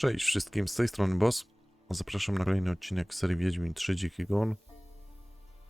Cześć wszystkim, z tej strony Boss. Zapraszam na kolejny odcinek serii Wiedźmin 3 Dziki Gon,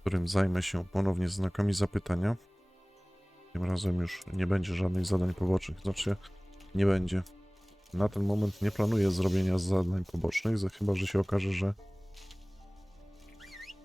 którym zajmę się ponownie znakami zapytania. Tym razem już nie będzie żadnych zadań pobocznych, znaczy nie będzie. Na ten moment nie planuję zrobienia zadań pobocznych, chyba że się okaże, że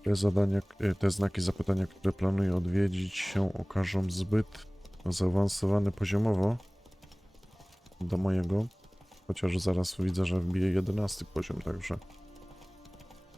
te zadania, e, te znaki zapytania, które planuję odwiedzić się okażą zbyt zaawansowane poziomowo do mojego Chociaż zaraz widzę, że wbije 11 poziom, także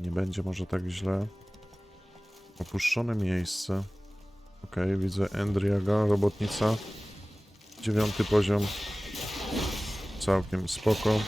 nie będzie może tak źle. Opuszczone miejsce. Okej, widzę Endriaga, robotnica. Dziewiąty poziom. Całkiem spoko.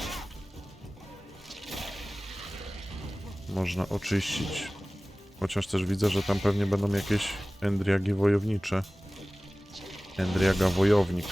Można oczyścić. Chociaż też widzę, że tam pewnie będą jakieś Endriagi wojownicze. Endriaga wojownik.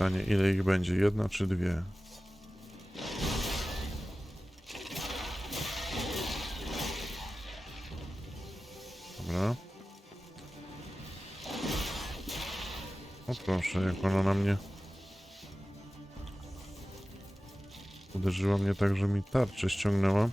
Pytanie, ile ich będzie? Jedna czy dwie? Dobra. O proszę, jak ona na mnie... Uderzyła mnie tak, że mi tarczę ściągnęła.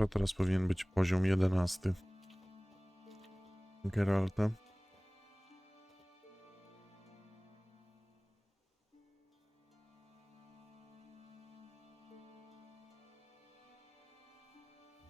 Chyba teraz powinien być poziom 11. Geralta.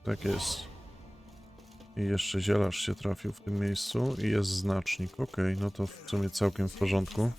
Tak jest. I jeszcze zielarz się trafił w tym miejscu i jest znacznik. Okej, no to w sumie całkiem w porządku.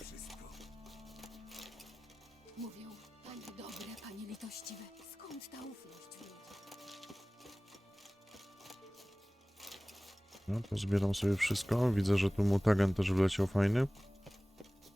Zbieram sobie wszystko. Widzę, że tu mutagen też wleciał fajny.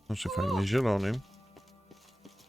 Znaczy fajny, zielony.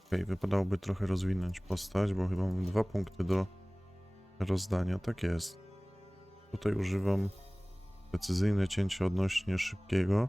Okej, wypadałoby trochę rozwinąć postać, bo chyba mam dwa punkty do rozdania. Tak jest. Tutaj używam precyzyjne cięcie odnośnie szybkiego.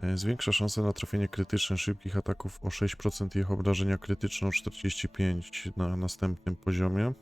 E, Zwiększa szanse na trafienie krytyczne szybkich ataków o 6% i ich obrażenia krytyczne o 45% na następnym poziomie.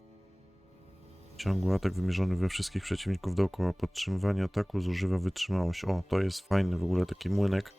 Ciągły atak wymierzony we wszystkich przeciwników dookoła. Podtrzymywanie ataku zużywa wytrzymałość. O, to jest fajny w ogóle taki młynek.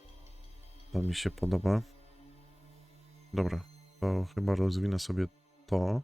To mi się podoba. Dobra, to chyba rozwinę sobie to.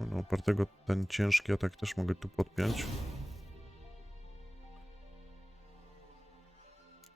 No, opartego ten ciężki atak też mogę tu podpiąć.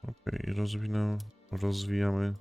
Okej, rozwinę, rozwijamy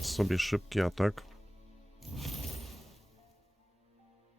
sobie szybki atak.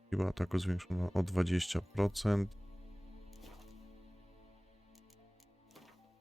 Siła ataku zwiększona o 20%.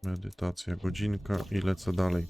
Medytacja godzinka i lecę dalej.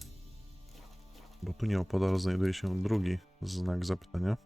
Bo tu nieopodal znajduje się drugi znak zapytania.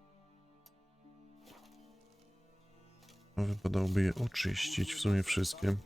A wypadałoby je oczyścić, w sumie wszystkie.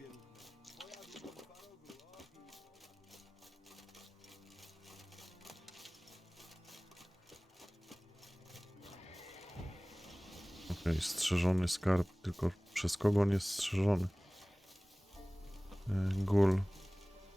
Okej, strzeżony skarb, tylko przez kogo on jest strzeżony? E, Gul.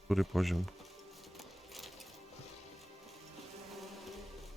Który poziom?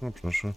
No proszę.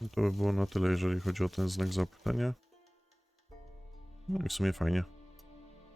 No to by było na tyle, jeżeli chodzi o ten znak zapytania. No i w sumie fajnie.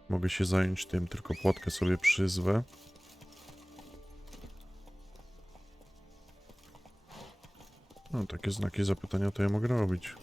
Mogę się zająć tym, tylko płotkę sobie przyzwę. No, takie znaki zapytania to ja mogę robić.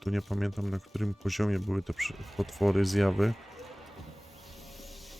Tu nie pamiętam na którym poziomie były te potwory, zjawy.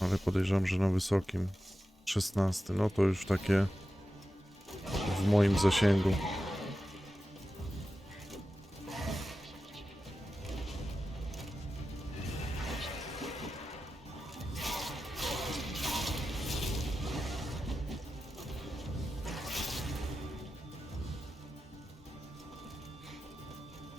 Ale podejrzewam, że na wysokim. 16. No to już takie w moim zasięgu.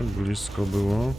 O, blisko było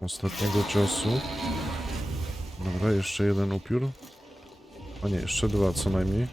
ostatniego ciosu. Dobra, jeszcze jeden upiór. A nie, jeszcze dwa co najmniej.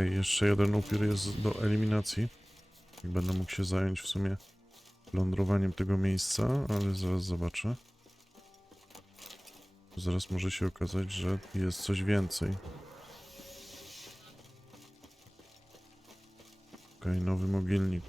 Okej, jeszcze jeden upiór jest do eliminacji. Będę mógł się zająć w sumie lądrowaniem tego miejsca, ale zaraz zobaczę. Zaraz może się okazać, że jest coś więcej. Okej, nowy mogilnik.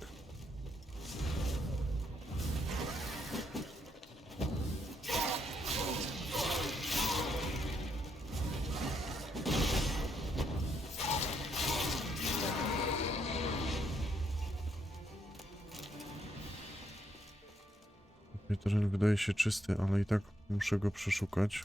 Się czysty, ale i tak muszę go przeszukać.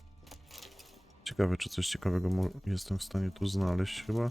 Ciekawe, czy coś ciekawego jestem w stanie tu znaleźć. Chyba.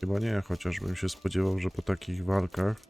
Chyba nie, chociażbym się spodziewał, że po takich walkach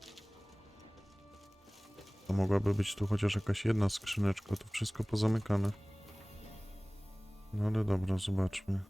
to mogłaby być tu chociaż jakaś jedna skrzyneczka. To wszystko pozamykane. No ale dobra, zobaczmy.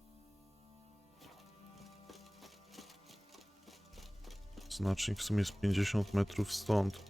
Znacznik w sumie jest 50 metrów stąd.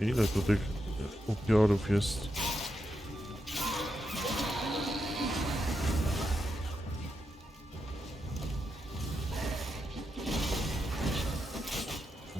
Ile tu tych upiorów jest?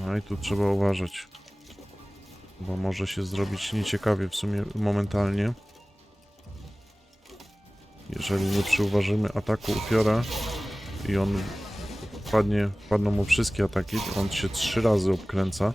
No i tu trzeba uważać. Bo może się zrobić nieciekawie w sumie momentalnie. Jeżeli nie przyuważymy ataku upiora i on wpadnie, wpadną mu wszystkie ataki, on się trzy razy obkręca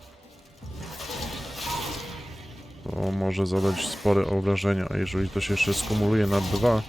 może zadać spore obrażenia, a jeżeli to się jeszcze skumuluje na dwa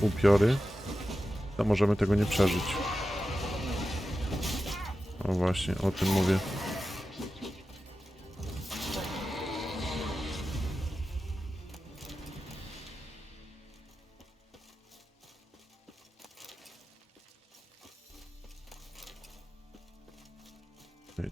upiory, to możemy tego nie przeżyć. O właśnie, o tym mówię.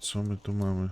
Co my tu mamy?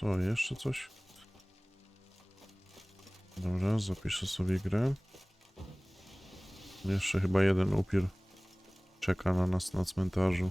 Co, jeszcze coś? Dobra, zapiszę sobie grę. Jeszcze chyba jeden upiór czeka na nas na cmentarzu.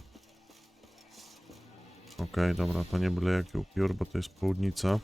Okej, dobra, to nie byle jaki upiór, bo to jest południca.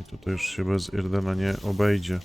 I tutaj już się bez Irdena nie obejdzie.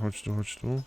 Chodź tu, chodź tu.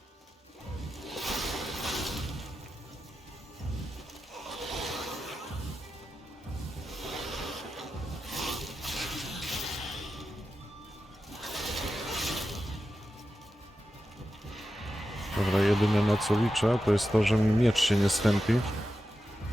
Dobra, jedyne na co liczę to jest to, że mi miecz się nie stępi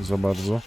za bardzo.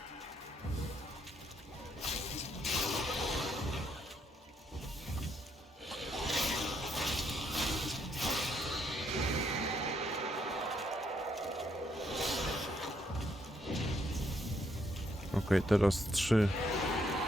Okej, teraz trzy,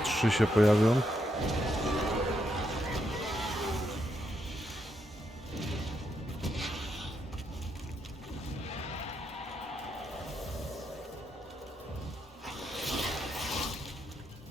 trzy się pojawią.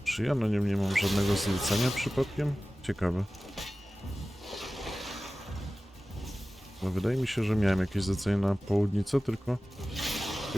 Czy ja na nim nie mam żadnego zlecenia przypadkiem? Ciekawe. No wydaje mi się, że miałem jakieś zlecenie na południcę, tylko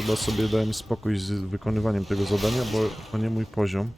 chyba sobie dałem spokój z wykonywaniem tego zadania, bo to nie mój poziom.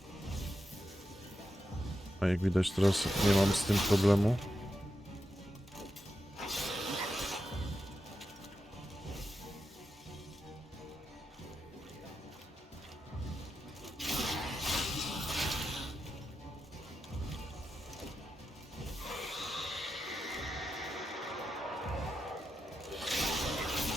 A jak widać teraz nie mam z tym problemu.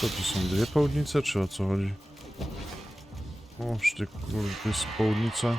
Co to są dwie południce, czy o co chodzi? O, ty kurde, to jest południca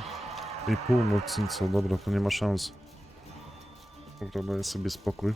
i północnica. Dobra, to nie ma szans. Dobra, daję sobie spokój.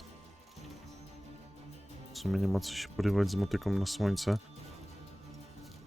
W sumie nie ma co się porywać z motyką na słońce.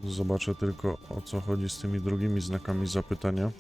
Zobaczę tylko o co chodzi z tymi drugimi znakami zapytania.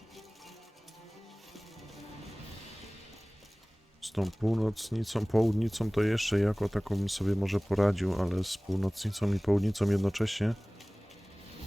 Tą północnicą, południcą to jeszcze jako taką sobie może poradził, ale z północnicą i południcą jednocześnie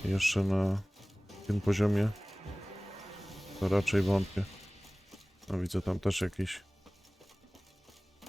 jeszcze na tym poziomie to raczej wątpię. No widzę tam też jakiś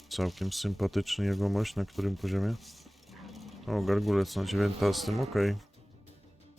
całkiem sympatyczny jegomość, na którym poziomie? O, gargulec na 19, okej.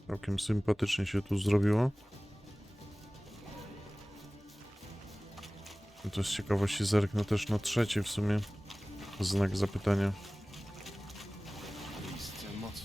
Całkiem sympatycznie się tu zrobiło. To z ciekawości zerknę też na trzeci w sumie znak zapytania.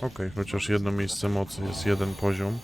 Okej, chociaż jedno miejsce mocy jest jeden poziom.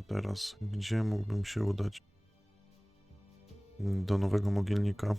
A teraz, gdzie mógłbym się udać? Do nowego mogilnika,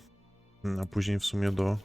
a później w sumie do...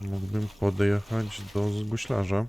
Mógłbym podjechać do guślarza,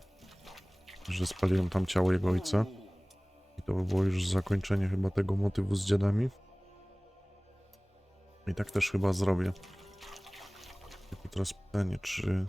że spaliłem tam ciało jego ojca. I to by było już zakończenie chyba tego motywu z dziadami. I tak też chyba zrobię. Tylko teraz pytanie, czy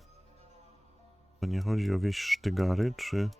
to nie chodzi o wieś Sztygary, czy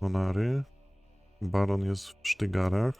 Konary? Baron jest w Sztygarach.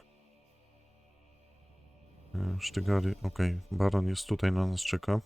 E, Sztygary, okej. Baron jest tutaj na nas czeka.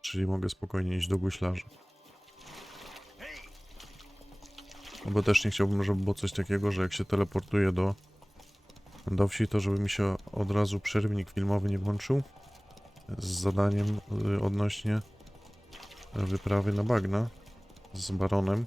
Czyli mogę spokojnie iść do guślarza. Bo też nie chciałbym, żeby było coś takiego, że jak się teleportuję do, do wsi, to żeby mi się od razu przerywnik filmowy nie włączył z zadaniem y, odnośnie wyprawy na bagna z baronem.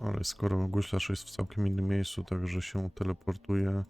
Ale skoro guślarz jest w całkiem innym miejscu, także się teleportuje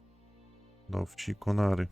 do wsi Konary.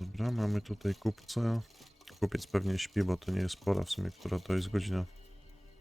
Dobra, mamy tutaj kupca. Kupiec pewnie śpi, bo to nie jest pora w sumie, która to jest godzina.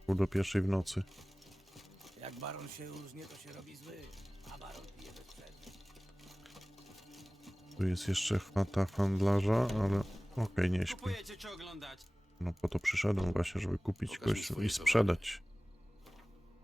Pół do pierwszej w nocy. Jak baron się różnie, to się robi zły, a baron pije bez przerwy. Tu jest jeszcze chata handlarza, ale okej, nie śpi. Kupujecie czy oglądać? No po to przyszedłem właśnie, żeby kupić Pokaż mi gościu swoje i sprzedać.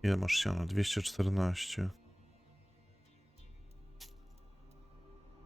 Ile masz siana? 214.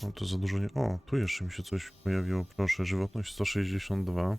No to za dużo nie... O, tu jeszcze mi się coś pojawiło, proszę. Żywotność 162.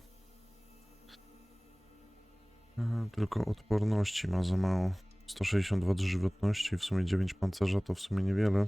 E, Tylko odporności ma za mało. 162 do żywotności, w sumie 9 pancerza to w sumie niewiele.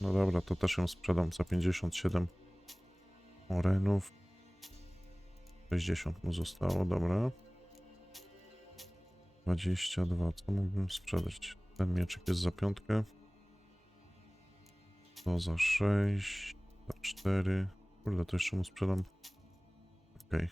No dobra, to też ją sprzedam za 57 orenów. 60 mu zostało, dobra. 22, co mógłbym sprzedać? Ten mieczyk jest za piątkę. To za 6, za 4. Kurde, to jeszcze mu sprzedam. Okej.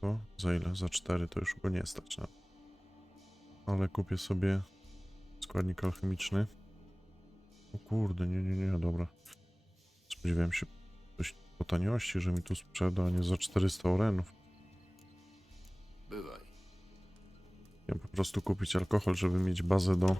To za ile? Za 4 to już go nie stać na. Ale kupię sobie składnik alchemiczny. O kurde, nie, nie, nie, dobra. Spodziewałem się dość po taniości, że mi tu sprzeda, a nie za 400 orenów. Bywaj. Chciałem po prostu kupić alkohol, żeby mieć bazę do...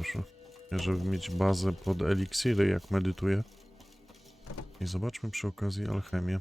proszę. Żeby mieć bazę pod eliksiry, jak medytuję. I zobaczmy przy okazji alchemię.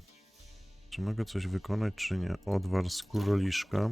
Czy mogę coś wykonać, czy nie? Odwar z kuroliszka.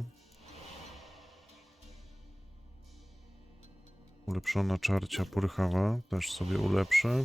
Ulepszona czarcia purchawa. Też sobie ulepszę.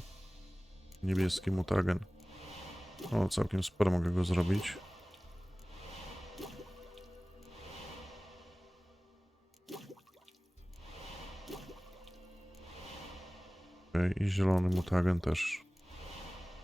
Niebieski mutagen. O, całkiem sporo mogę go zrobić. Okej, i zielony mutagen też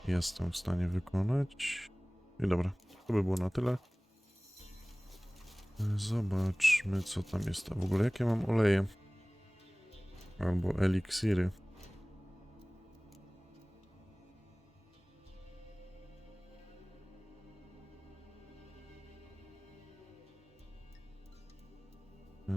jestem w stanie wykonać. I dobra, to by było na tyle. Zobaczmy, co tam jest. A w ogóle jakie mam oleje? Albo eliksiry.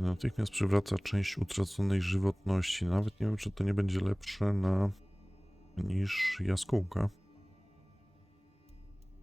Natychmiast przywraca część utraconej żywotności. Nawet nie wiem, czy to nie będzie lepsze na niż jaskółka.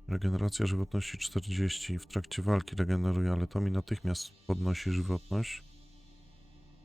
Regeneracja żywotności 40. W trakcie walki regeneruje, ale to mi natychmiast podnosi żywotność.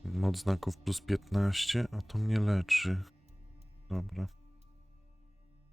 Moc znaków plus 15, a to mnie leczy. Dobra.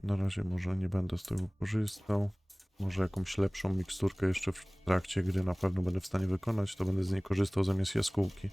Na razie może nie będę z tego korzystał. Może jakąś lepszą miksturkę jeszcze w trakcie gry na pewno będę w stanie wykonać, to będę z niej korzystał zamiast jaskółki.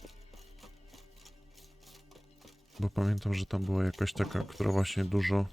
Bo pamiętam, że tam była jakaś taka, która właśnie dużo,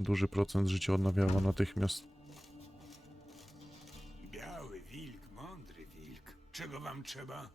duży procent życia odnawiała natychmiast. Biały wilk, mądry wilk. Czego wam trzeba?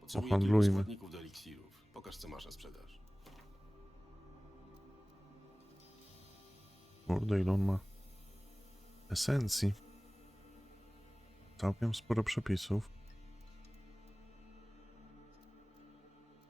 Potrzebuję Pohandlujmy. kilku składników do eliksirów. Pokaż, co masz na sprzedaż. Kurde, ile on ma esencji. Całkiem sporo przepisów.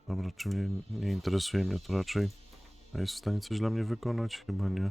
Dobra, czy mnie nie interesuje mnie to raczej. A jest w stanie coś dla mnie wykonać? Chyba nie.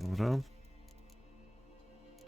Dobra.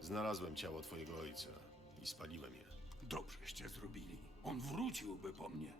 Znalazłem ciało twojego ojca i spaliłem je. Dobrzeście zrobili. On wróciłby po mnie.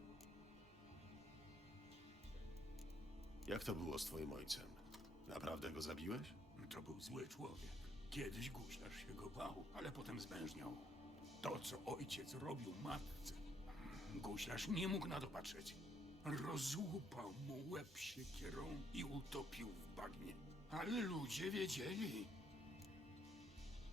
Jak to było z twoim ojcem? Naprawdę go zabiłeś? To był zły człowiek. Kiedyś guślarz się go bał, ale potem zmężniał. To, co ojciec robił matce, guślarz nie mógł na to patrzeć. Rozłupał mu łeb siekierą i utopił w bagnie. Ale ludzie wiedzieli.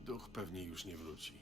Duch pewnie już nie wróci.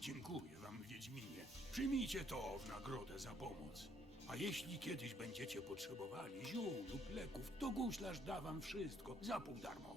Dziękuję wam, Wiedźminie. Przyjmijcie to w nagrodę za pomoc. A jeśli kiedyś będziecie potrzebowali ziół lub leków, to guślarz da wam wszystko za pół darmo.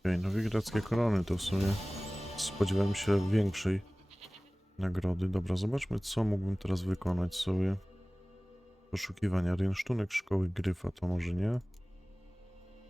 Okej, nowigradzkie korony to w sumie spodziewałem się większej nagrody. Dobra, zobaczmy co mógłbym teraz wykonać sobie. Poszukiwania rynsztunek szkoły Gryfa to może nie.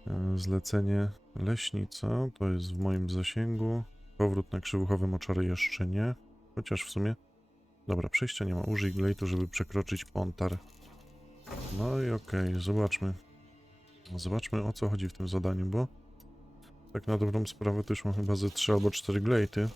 E, Zlecenie leśnica to jest w moim zasięgu. Powrót na krzywuchowe moczary jeszcze nie. Chociaż w sumie. Dobra, przejścia nie ma. Użyj glejtu, żeby przekroczyć pontar. No i okej, zobaczmy. Zobaczmy o co chodzi w tym zadaniu, bo tak na dobrą sprawę to już mam chyba ze 3 albo 4 glejty.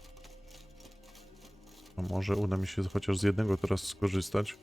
A może uda mi się chociaż z jednego teraz skorzystać.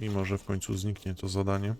I może w końcu zniknie to zadanie.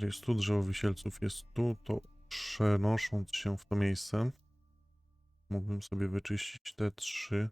Pontar jest tu, drzewo wisielców jest tu, to przenosząc się w to miejsce mógłbym sobie wyczyścić te trzy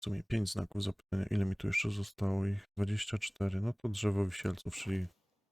w sumie 5 znaków zapytania. Ile mi tu jeszcze zostało ich? 24. No to drzewo wisielców, czyli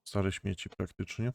stare śmieci praktycznie.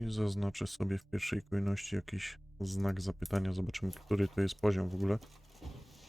I zaznaczę sobie w pierwszej kolejności jakiś znak zapytania. Zobaczymy, który to jest poziom w ogóle.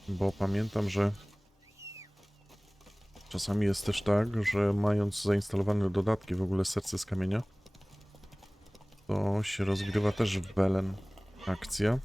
Bo pamiętam, że czasami jest też tak, że mając zainstalowane dodatki w ogóle serce z kamienia, to się rozgrywa też w Belen akcja.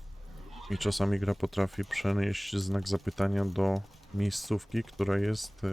I czasami gra potrafi przenieść znak zapytania do miejscówki, która jest e,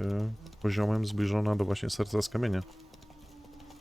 poziomem zbliżona do właśnie serca z kamienia.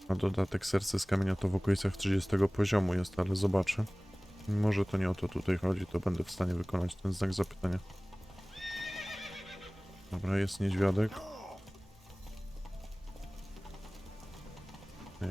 A dodatek serce z kamienia to w okolicach 30 poziomu jest, ale zobaczę. Może to nie o to tutaj chodzi, to będę w stanie wykonać ten znak zapytania. Dobra, jest niedźwiadek.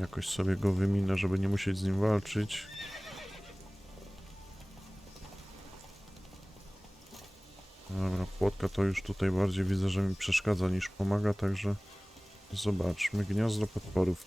Jakoś sobie go wyminę, żeby nie musieć z nim walczyć. Dobra, płotka to już tutaj bardziej widzę, że mi przeszkadza niż pomaga, także zobaczmy. Gniazdo potworów.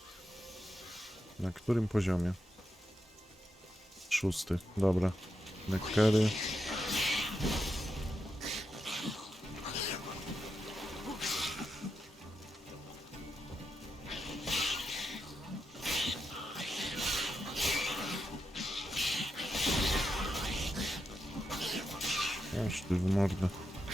Na którym poziomie? Szósty, dobra. Neckery.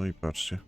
No i patrzcie.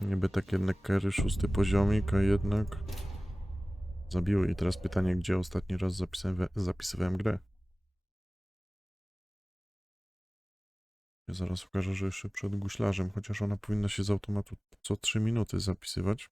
Niby takie neckery, szósty poziomik, a jednak zabiły. I teraz pytanie, gdzie ostatni raz zapisywałem, zapisywałem grę? Ja zaraz okaże, że jeszcze przed guślarzem, chociaż ona powinna się z automatu co 3 minuty zapisywać.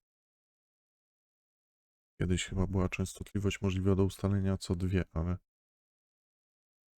Kiedyś chyba była częstotliwość możliwa do ustalenia co dwie, ale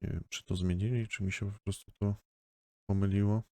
nie wiem, czy to zmienili, czy mi się po prostu to pomyliło.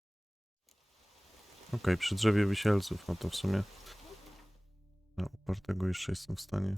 Okej, przy drzewie wisielców, no to w sumie na upartego jeszcze jestem w stanie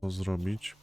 to zrobić.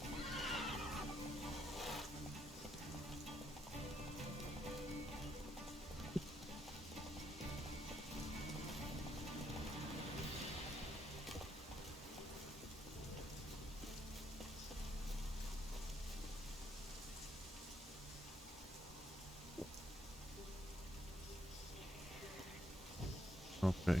Okej.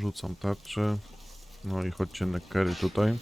Rzucam tarczę. No i chodźcie neckery tutaj.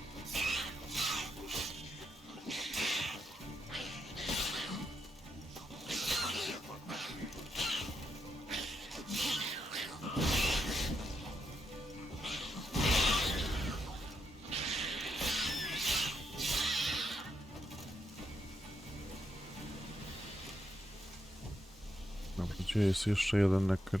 Jest jeszcze jeden necker?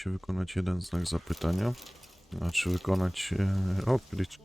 Się wykonać jeden znak zapytania. Znaczy wykonać... E, odkryć.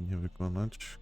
Nie wykonać.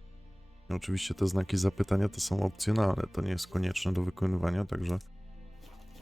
Oczywiście te znaki zapytania to są opcjonalne, to nie jest konieczne do wykonywania, także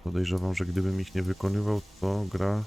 podejrzewam, że gdybym ich nie wykonywał, to gra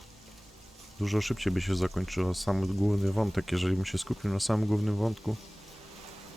dużo szybciej by się zakończyła. Sam główny wątek, jeżeli bym się skupił na samym głównym wątku,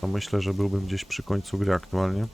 to myślę, że byłbym gdzieś przy końcu gry aktualnie.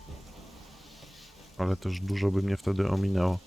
Ale też dużo by mnie wtedy ominęło.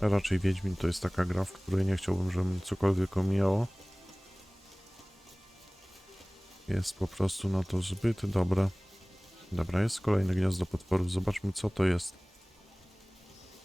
Raczej Wiedźmin to jest taka gra, w której nie chciałbym, żeby cokolwiek omijało. Jest po prostu na to zbyt dobre. Dobra, jest kolejne gniazdo potworów. Zobaczmy, co to jest.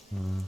Hmm.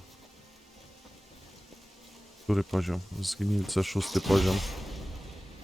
Który poziom? Zgnilce, szósty poziom.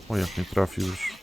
O, jak mnie trafił już.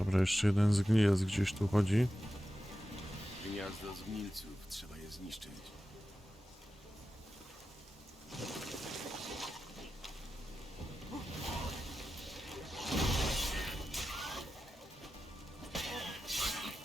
Dobra, jeszcze jeden zgnilec gdzieś tu chodzi. Gniazdo zgnilców, trzeba je zniszczyć.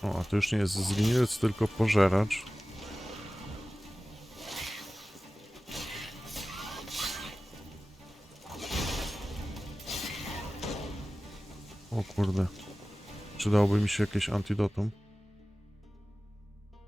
O, a to już nie jest zgnilec, tylko pożeracz. Przydałoby mi się jakieś antidotum.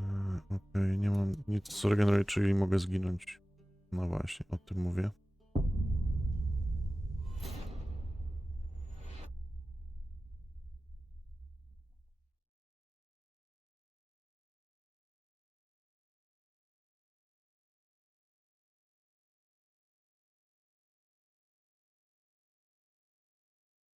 Yy, Okej, nie mam nic co regeneruje, czyli mogę zginąć. No właśnie, o tym mówię.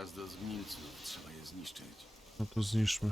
Gniazdo zgnilców, trzeba je zniszczyć. No to zniszczmy.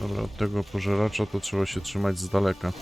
Dobra, od tego pożeracza to trzeba się trzymać z daleka.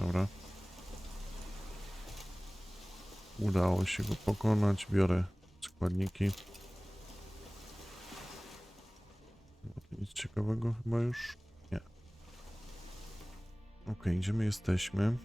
Dobra. Udało się go pokonać. Biorę składniki. Nic ciekawego chyba już? Nie. Okej, gdzie my jesteśmy?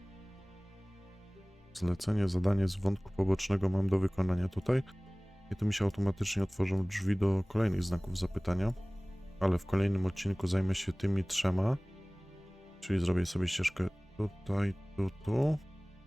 Zlecenie, zadanie z wątku pobocznego mam do wykonania tutaj. I tu mi się automatycznie otworzą drzwi do kolejnych znaków zapytania. Ale w kolejnym odcinku zajmę się tymi trzema. Czyli zrobię sobie ścieżkę tutaj, tu, tu.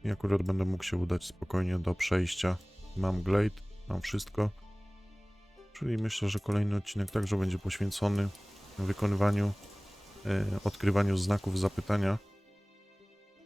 I akurat będę mógł się udać spokojnie do przejścia. Mam glade, mam wszystko. Czyli myślę, że kolejny odcinek także będzie poświęcony wykonywaniu, e, odkrywaniu znaków zapytania.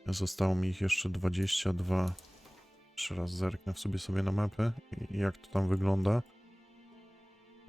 Zostało mi ich jeszcze 22. Jeszcze raz zerknę w sobie sobie na mapę i jak to tam wygląda.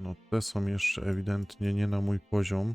No te są jeszcze ewidentnie nie na mój poziom.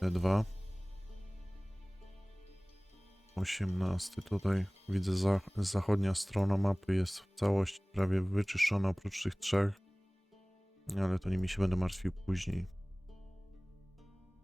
Te dwa. 18. Tutaj widzę za, zachodnia strona mapy jest w całości prawie wyczyszczona oprócz tych trzech. Ale to nimi się będę martwił później.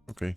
Okej.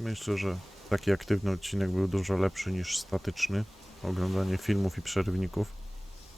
Myślę, że taki aktywny odcinek był dużo lepszy niż statyczny. Oglądanie filmów i przerywników.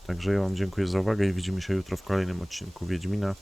Także ja Wam dziękuję za uwagę i widzimy się jutro w kolejnym odcinku Wiedźmina.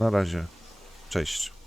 Na razie. Cześć.